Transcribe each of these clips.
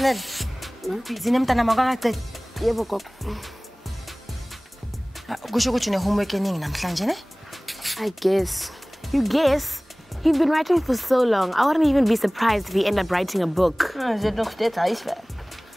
Sanel. Busy nemntana makakaqedi. Yebo gogo. Kusho ukuthi une-homework eningi namhlanje ne? I guess. You guess? You've been writing for so long. I wouldn't even be surprised if you end up writing a book. Is dit nog steeds huiswerk?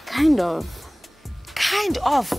Kind of. Kind of.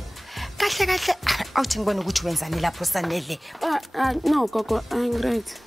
Kahle kahle awuthi ngibone ukuthi wenzani lapho Sanele. Uh, uh, no gogo, I'm great.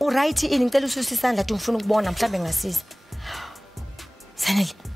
Uright ini ngicela ususe isandla athi ngifuna ukubona mhlambe ngasiza. Sanele.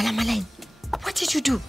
Ubhala. What did you do?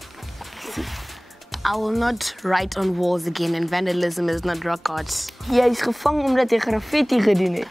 I will not write on walls again, and vandalism is not rock art. Jy is gevang omdat jy graffiti gedoen het.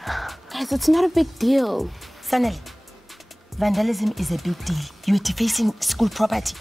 Guys, it's not a big deal. Sanele. Vandalism is a big deal. You're defacing school property.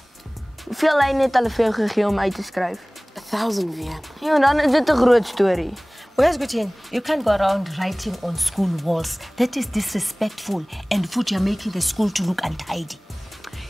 Hoeveel lyne het hulle vir jou gegee om uit te skryf? A thousand, Vian. Ja, dan is dit 'n groot story. Well, Gutin, you can't go around writing on school walls. That is disrespectful and food you're making the school to look untidy.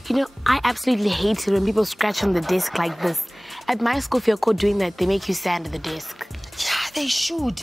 You know, I absolutely hate it when people scratch on the desk like this. At my school, if you're caught doing that, they make you stand sand the desk. Yeah, they should.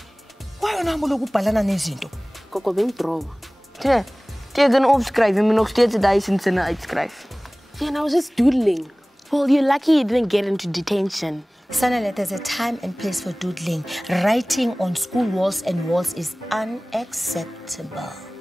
Why unahambo lokubhalana nezinto? Gogo, bengidraw. Tjie, teken opskryf en moet nog steeds 1000 sinne uitskryf. Vian, I was just doodling. Well, you're lucky you didn't get into detention. Sanele, there's a time and place for doodling. Writing on school walls and walls is unacceptable.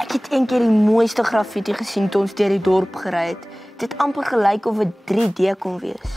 Ek het een keer die mooiste graffiti gesien toe ons deur die dorp gery het. Dit amper gelyk of dit 3D kon wees.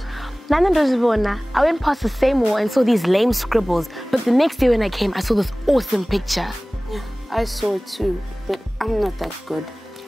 Nana Dozibona, I went past the same wall and saw these lame scribbles, but the next day when I came, I saw this awesome picture. Yeah, I saw it too, but I'm not that good.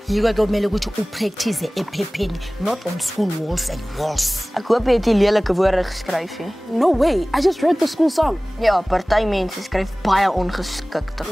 Yiko ke kumele ukuthi upractice ephepheni, not on school walls and walls. Ek hoop jy het nie lelike woorde geskryf nie. No way, I just wrote the school song. Ja, party mense skryf baie ongeskikte.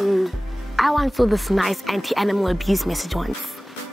I once saw this nice anti-animal abuse message once.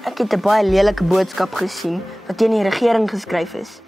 Ek het 'n baie lelike boodskap gesien wat teen die regering geskryf is.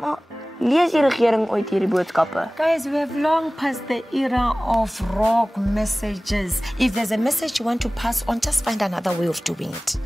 Maar lees die regering ooit hierdie boodskappe? Guys, we have long passed the era of rock messages. If there's a message you want to pass on, just find another way of doing it.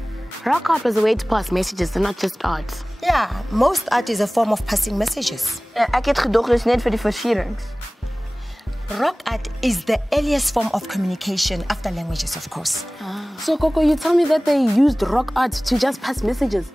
Rock art was a way to pass messages and not just art. Yeah, most art is a form of passing messages. Ja, ek het gedog dis net vir die versierings. Rock art is the earliest form of communication after languages, of course. Ah. So, Gogo, you tell me that they used rock art to just pass messages.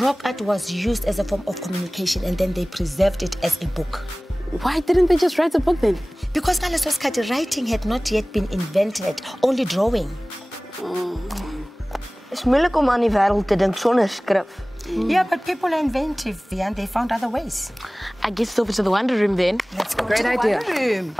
Rock art was used as a form of communication and then they preserved it as a book. Why didn't they just write a book then? Because ngaleso sikhathi writing had not yet been invented, only drawing. Dit is moeilik om aan die wêreld te dink sonder skrif. Yeah, but people are inventive and they found other ways. I guess it's over to the wonder room then. Let's go Great to the idea. wonder room.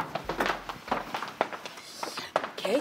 Okay.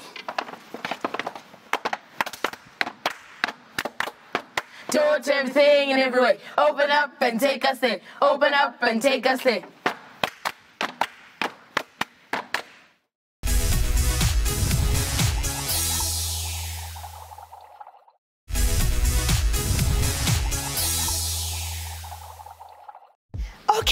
Touch everything and every way. Open up and take us in. Open up and take us in.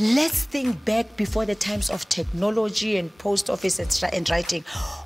Let's think back before the times of technology and post office and writing.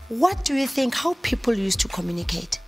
What do you think how people used to communicate?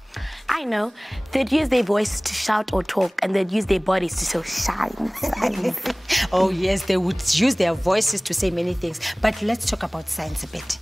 I know. They'd use their voice to shout or talk, and they'd use their bodies to show shine. shine. Oh, yes, they would use their voices to say many things. But let's talk about science a bit.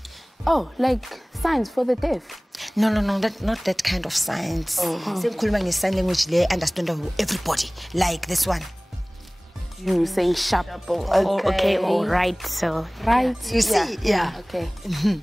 Oh, like signs for the deaf. No, no, no, that, not that kind of science. Oh. Sengikhuluma nge-sign language they understood by everybody, like this one. You saying sharp. Oh, okay, all right. So, Right. You see? Yeah. Mm, okay.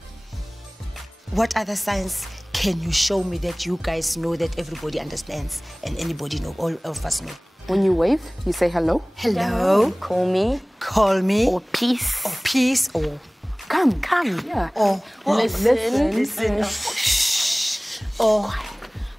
What other signs can you show me that you guys know that everybody understands and anybody know, all of us know? When you wave, you say hello. Hello, Call me. call me, or peace. or peace, or Come. Come. Yeah. or Listen. listen, Shh. or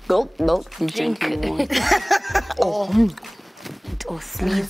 Gulp, gulp. You drink anymore. Hmm. Or sleep.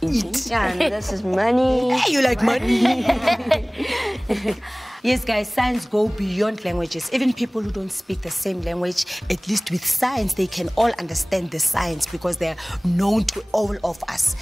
eat. Ja, en this is money. Hey, you like money? yes, guys, signs go beyond languages. Even people who don't speak the same language, at least with signs, they can all understand the signs because they're known to all of us.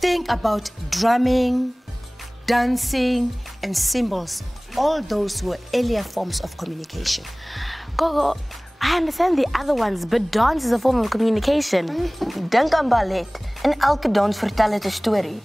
Think about drumming, dancing, and symbols. All those were earlier forms of communication. Gogo, I understand the other ones, but dance is a form of communication. Dink aan ballet. In elke dans vertel dit 'n storie.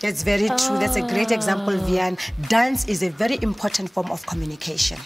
That's very true. That's a great example, Vian. Dance is a very important form of communication.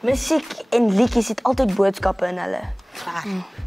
Musiek en liedjies het altyd boodskappe in hulle.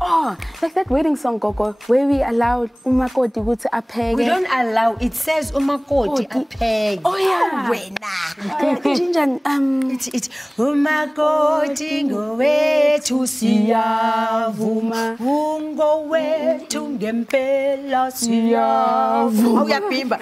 Oh, like that wedding song, Gogo, where we allowed umakoti ukuthi apheke. We don't allow. It says umakoti Oh, apeg. Oh, yeah. Wena. Ginger, um, It's it. Umakoti ngowethu siyavuma. Ungowethu ngempela siyavuma. Uyabhimba.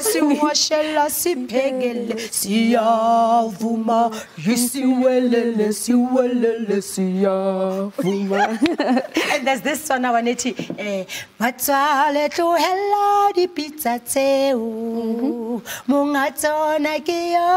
Siwashela siphekele siyavuma. Yisiwelele siwelele siyavuma. And there's this one I want to eh batswale tlohella dipitsa tseo monga tsona ke yo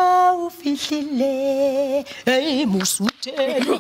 o fihlile hey mosutelo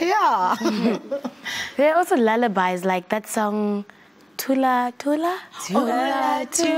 yeah There are also lullabies like that song, Tula Tula. tula tu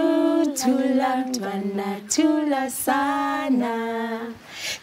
tula mntwana tula sana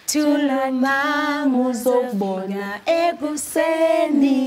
tula mama uzobona ekuseni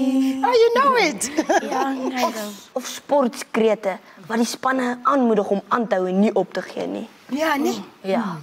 oh you know it Yeah, kind of. Of sportskrete wat die spanne aanmoedig om aan te hou en nie op te gee nie. ja nee mm, Ja.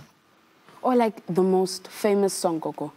or like the most famous song, Gogo.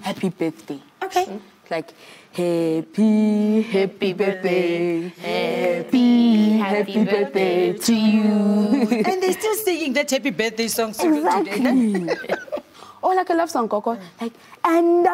Happy birthday. okay mm. Like, happy, happy birthday, happy, happy birthday to you. and they're still singing that happy birthday song still today no? Exactly. or like a love song, Gogo. Like, and I,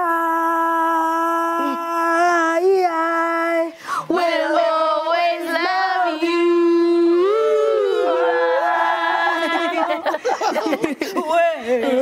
I will always love you.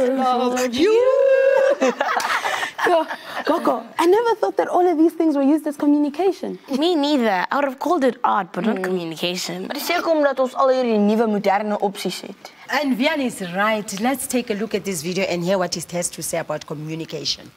Love Go- Gogo, I never thought that all of these things were used as communication. Me neither. I would have called it art, but not hmm. communication. Maar dis seker omdat ons al hierdie nuwe moderne opsies het. And Vian is right. Let's take a look at this video and hear what it has to say about communication.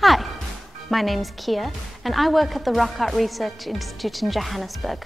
Hi, my name is Kia and I work at the Rock Art Research Institute in Johannesburg.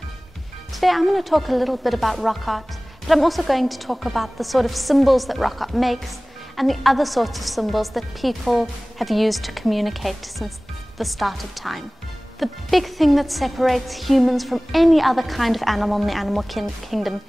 Today I'm going to talk a little bit about rock art, but I'm also going to talk about the sort of symbols that rock art makes and the other sorts of symbols that people have used to communicate since the start of time. The big thing that separates humans from any other kind of animal in the animal kin- kingdom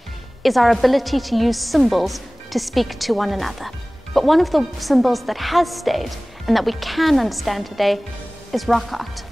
is our ability to use symbols to speak to one another. But one of the symbols that has stayed and that we can understand today is rock art.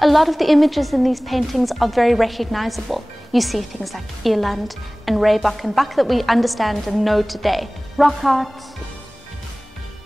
A lot of the images in these paintings are very recognizable. You see things like Eland and Rhebok and Buck that we understand and know today. Rock art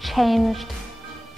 changed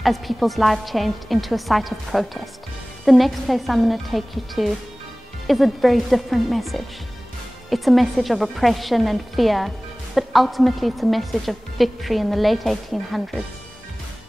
as people's lives changed into a site of protest. The next place I'm going to take you to is a very different message. It's a message of oppression and fear, but ultimately it's a message of victory in the late 1800s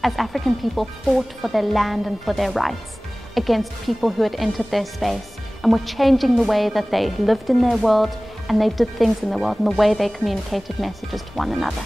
as African people fought for their land and for their rights against people who had entered their space and were changing the way that they lived in their world and they did things in the world and the way they communicated messages to one another.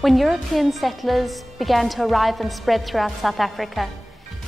When European settlers began to arrive and spread throughout South Africa,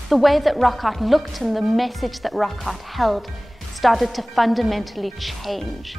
the way that rock art looked and the message that rock art held started to fundamentally change.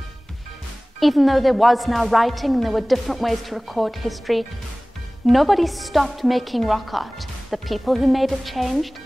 Even though there was now writing and there were different ways to record history, nobody stopped making rock art. The people who made it changed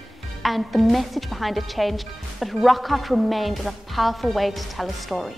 and the message behind it changed, but rock art remained as a powerful way to tell a story.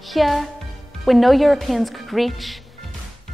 Here, where no Europeans could reach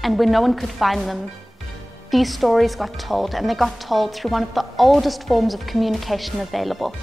and where no one could find them, these stories got told, and they got told through one of the oldest forms of communication available.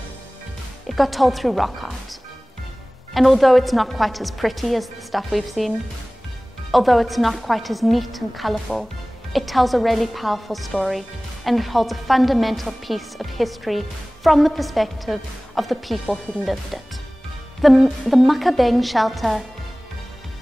It got told through rock art. And although it's not quite as pretty as the stuff we've seen, although it's not quite as neat and colourful, it tells a really powerful story and it holds a fundamental piece of history from the perspective of the people who lived it. The, the shelter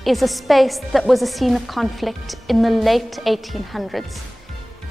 is a space that was a scene of conflict in the late 1800s.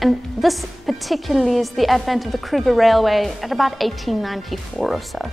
And this particularly is the advent of the Kruger Railway at about 1894 or so.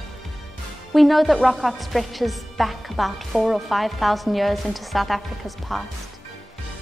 We know that rock art stretches back about four or 5,000 years into South Africa's past,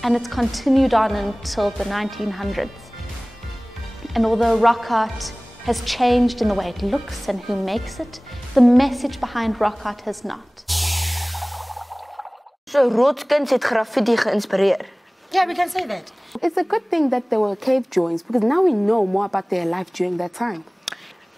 and it's continued on until the 1900s. And although rock art has changed in the way it looks and who makes it, the message behind rock art has not. So rotskuns het graffiti geïnspireer. Yeah, we can say that. It's a good thing that there were cave drawings because now we know more about their life during that time.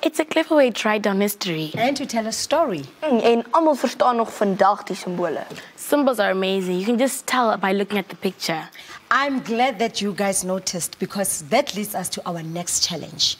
It's a clever way to write down history. And to tell a story. Mm, En almal verstaan nog vandag die simbole. Symbols are amazing. You can just tell by looking at the picture. I'm glad that you guys noticed because that leads us to our next challenge.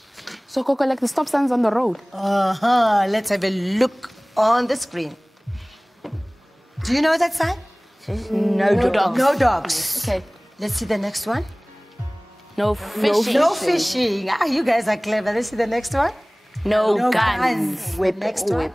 So Gogo, like the stop signs on the road. Uh-huh. Let's have a look on the screen. Do you know that sign? No, No dogs. No dogs. Okay. Let's see the next one. No fishing. No fishing. Ah, you guys are clever. Let's see the next one. No, guns. The next one.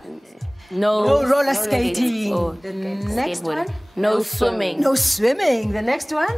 No, No roller skating. Oh, The next one. No swimming. No swimming. The next one.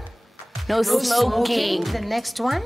No smoking. The next one.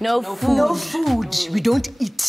No food. No food. We don't eat.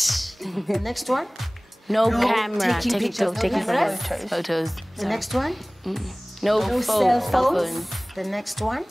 the next one. No No camera. taking Taking, pictures, no taking cameras. photos. Photos. The next one. No, No phone, cell cell phones. The next one.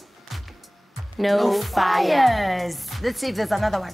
No, fire. Fires. Let's see if there's another one.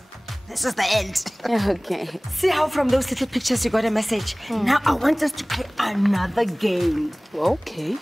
This is the end. Okay. See how from those little pictures you got a message. Hmm. Now I want us to play another game. Okay.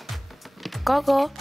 Gogo.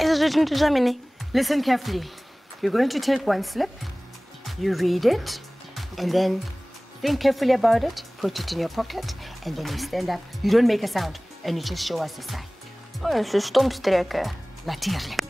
Is it written to Germany? Listen carefully. You're going to take one slip, you read it, and then think carefully about it, put it in your pocket, and then you stand up. You don't make a sound, and you just show us the sign. Oh, so stompstreke. Natuurlijk.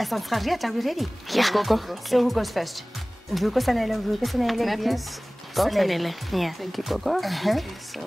Is ons gereed? Are we ready? Yes, Gogo. So who goes first? Vuko Sanele, Vuko Sanele. Matthews. Vanille. Yeah. Thank you, Gogo. Okay, so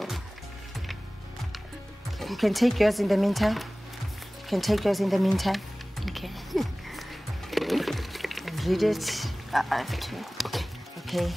You can take yours in the meantime. You can take yours in the meantime. Okay. And read it. I have to. Okay.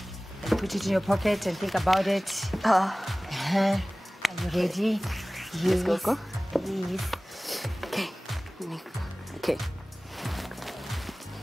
And put it in your pocket and think about it. Ah, Uh-huh. Are you ready? Yes. Gogo. Yes. Okay. Okay.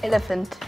Elephant.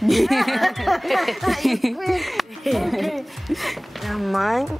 Now mine.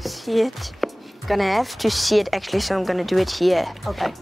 See it. Gonna have to see it actually, so I'm gonna do it here. Okay.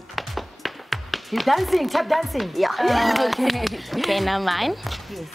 You're dancing, tap dancing. Yeah. Okay, okay, now mine. Yes.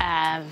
Um,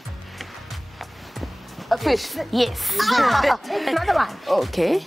A fish. yes. Take another one. Okay.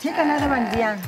Take another one, Diane.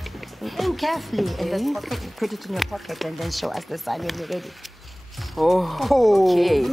Think carefully in the pocket. Put it in your pocket and then show us the sign when you're ready. Oh. Okay.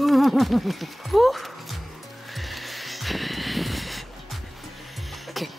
okay.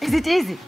Is it easy?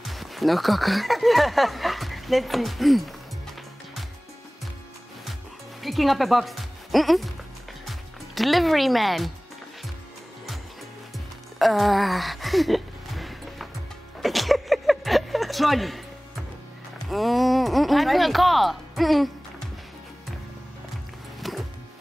No, Gogo. Let's see. Picking up a box. Delivery man. Uh. Trolley. Driving a car.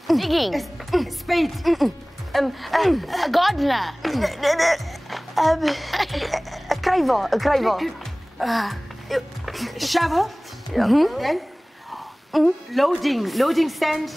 Digging. Spade. Um, uh, A gardener. um, a kruiwagen, a kruiwagen. Shovel. Then loading. Loading stand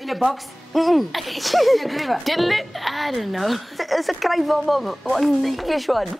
in a box. In a river. Deli- I don't know. It's a kruiwagen, mama. What's the English one?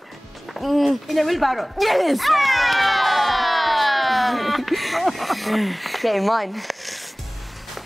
In a wheelbarrow. Yes! okay, mine.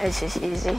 This is easy.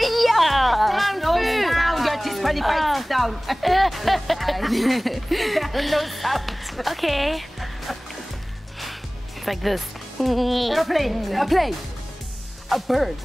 Yeah! No sound. You're disqualified. Uh, Sit down. no sound. Okay. It's like this. Aeroplane. Mm. A plane. A bird.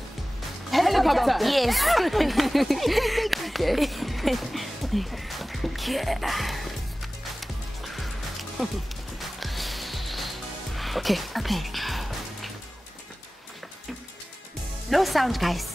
Helicopter. Yes. Okay. Yeah. Okay. Okay. No sound, guys.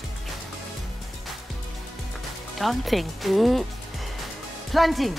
Dancing. Mm. Planting.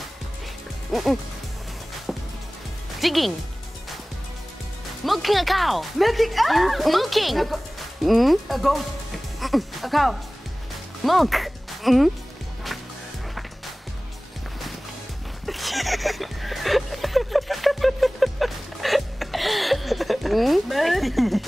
Digging. Milking a cow. Milking. Ah! Milking. A, go- mm. a goat. A cow. Milk.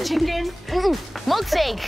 Chicken. Milkshake.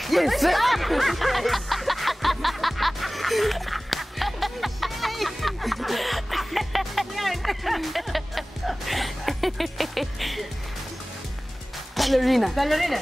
Ballerina. Ballerina.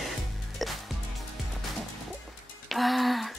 Ah,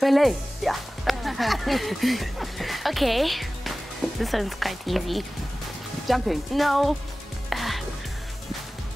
ballet. Yeah. Okay. This one's quite easy. Jumping. No.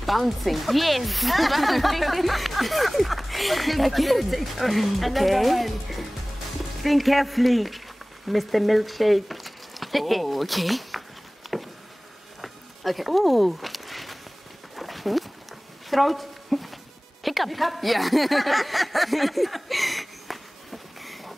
Bouncing. Yes. Okay. Think carefully, Mr. Milkshake. Oh, okay. Okay. Ooh. Hmm? Throat. Hiccup. Yeah.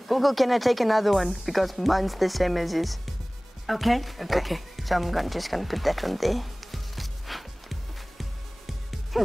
Gogo, can I take another one? Because mine's the same as his. Okay. okay. okay. So I'm gonna, just gonna put that one there. Hmm.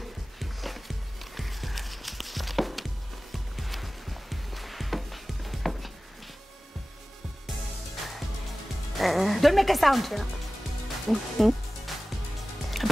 Hmm. Don't make a sound. Hmm.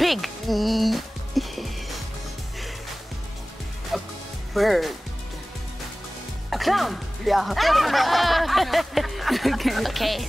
A pig. A bird. A clown. Yeah. Okay.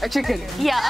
A chicken. Yeah.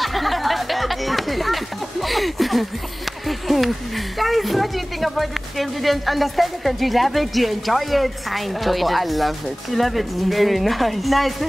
Guys, what do you think about this game? Do you understand it and you love it? Do you enjoy it? I enjoyed Oh, I love it. You love it? Mm-hmm. Very nice. Nice.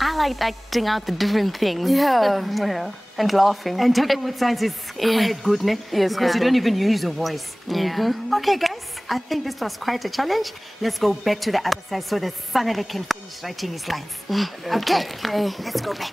I liked acting out the different things. Yeah. Yeah. And laughing. And talking with science is quite good, ne? Yes, Because you don't even use your voice. Yeah. Mm-hmm. Okay, guys, I think this was quite a challenge. Let's go back to the other side so that Sanele can finish writing his lines. Okay. Okay. Let's go back.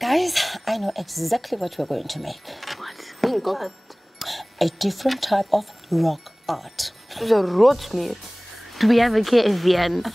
Guys, I know exactly what we're going to make. What? Bingo. A different type of rock art. It's a rotsmeer. Do we have a Vian?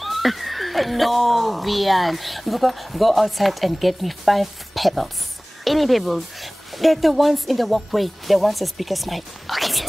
No, Vian. Go, go outside and get me five pebbles. Any pebbles? They're the ones in the walkway. The ones as big as mine. Okay.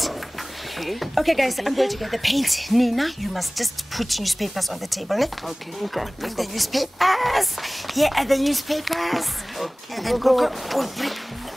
Okay. Okay, guys, I'm going to get the paint. Nina, you must just put newspapers on the table. Ne? Okay. Okay. Bring the newspapers. Here are the newspapers. Okay. And then Gogo will bring.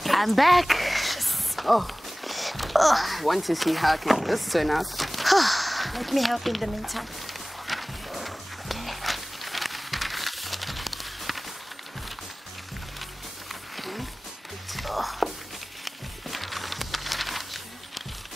I'm back. Oh. I want to see how can this turn out. Let me help in the meantime.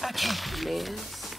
Okay. Layers.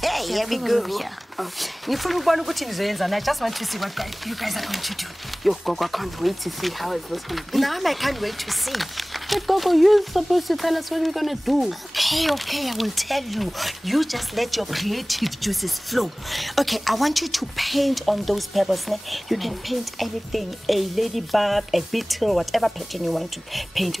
Hey, here we go. Here. Okay. ngifuna ukubona ukuthi nizoyenza and i just want to see what you guys are going to do Yo, Gogo, I can't wait to see how is this going to be. now i can't wait to see But Gogo, you're supposed to tell us what we're going to do. okay okay i will tell you you just let your creative juices flow okay i want you to paint on those pebbles ne? you can paint anything a ladybug a beetle whatever pattern you want to paint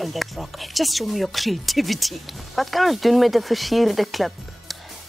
on that rock just show me your creativity What can Wat kan ons doen met 'n versierde klip?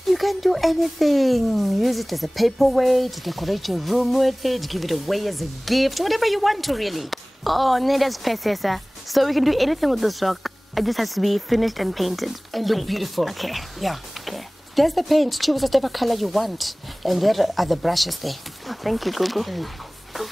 You can do anything. Use it as a paperweight, decorate your room with it, give it away as a gift, whatever you want to really. Oh, Neda's Pesesa. So we can do anything with this rock. It just has to be finished and painted. And look beautiful. Okay. Yeah. Okay. There's the paint. Choose whatever color you want. And there are the brushes there. Oh, thank you, Gogo.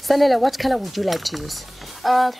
Sanele, what color would you like to use? Uh,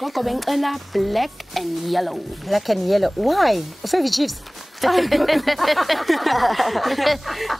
black and yellow. Black and yellow. Why? Favorite chiefs.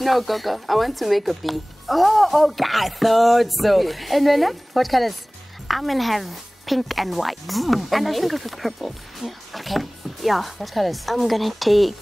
No, Gogo, I want to make a bee. Oh, okay. I thought so. And Nana, what colors? I'm gonna have pink and white. Mm. and I think it was purple. Yeah. Okay. Yeah. What colors? I'm gonna take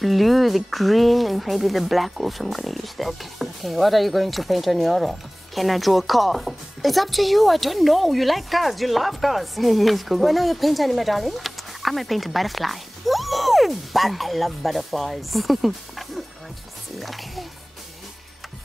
blue, the green, and maybe the black also. I'm gonna use that. Okay. Okay, what are you going to paint on your rock? Can I draw a car? It's up to you. I don't know. You like cars. You love cars. yes, Gogo. When are you painting, my darling? I'm gonna paint a butterfly. Ooh, but I love butterflies. I want to see. Okay.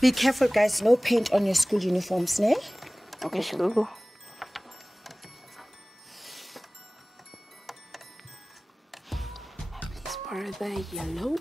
Be careful, guys. No paint on your school uniforms, ne? Okay, Gogo. Borrow yellow.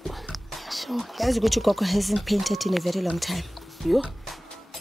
Sure. Guys, Gucci Coco hasn't painted in a very long time. Yo.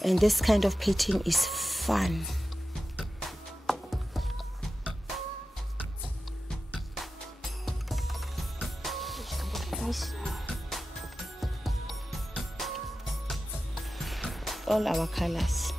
And this kind of painting is fun. All our colors.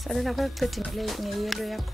salela kwakuceda ngeyelo yakho.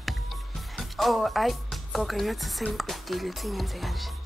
Oh hayi gogo ngathi sengiqedile singenze kanje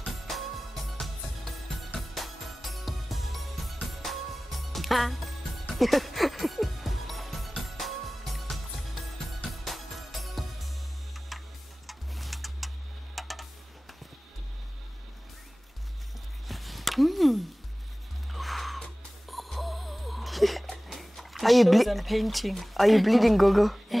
Are you, Shows ble- I'm painting are you bleeding, Gogo?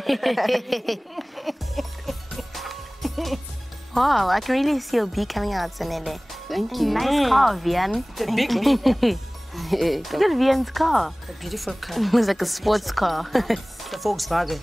Wow, I can really see your bee coming out, Sanele. Thank you. Nice car, mm. Vian. the big bee Look at Vian's car. a beautiful car It's like a sports car. the Volkswagen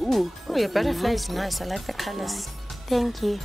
Ooh, oh your butterfly is nice I like the colors Thank you.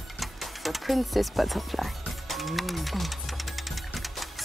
the princess butterfly. Mm.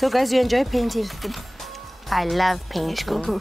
So guys you enjoy painting I love painting.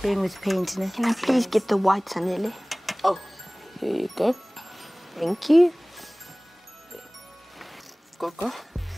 playing with paint ne? Can I please get the white, Sanele? Oh, here you go. Thank you. Gogo,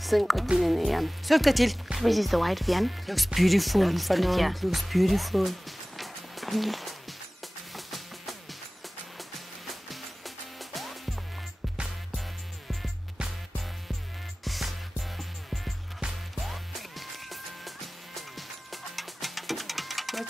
sengiqedile neyami. so qedile Which is the white Vian? looks beautiful mfana wami, yeah. looks beautiful Maqedile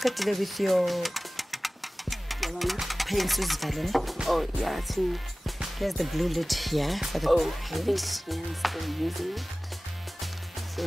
with your Yabona? paints uzivale ne? Oh, yeah, thi. here's the blue lid here for the Oh, I think still using it. So,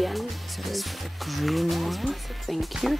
Ian, so this the green one thank you.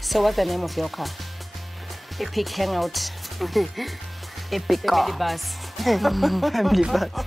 so what's the name of your car epic hangout Epic car. family bus Family bus.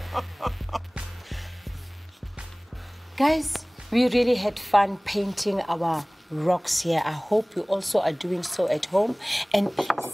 Guys, we really had fun painting our rocks here. I hope you also are doing so at home and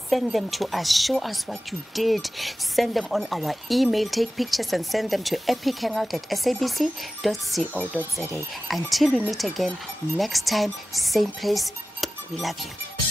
send them to us. Show us what you did. Send them on our email. Take pictures and send them to epichangout at sabc.co.za. Until we meet again next time, same place. We love you.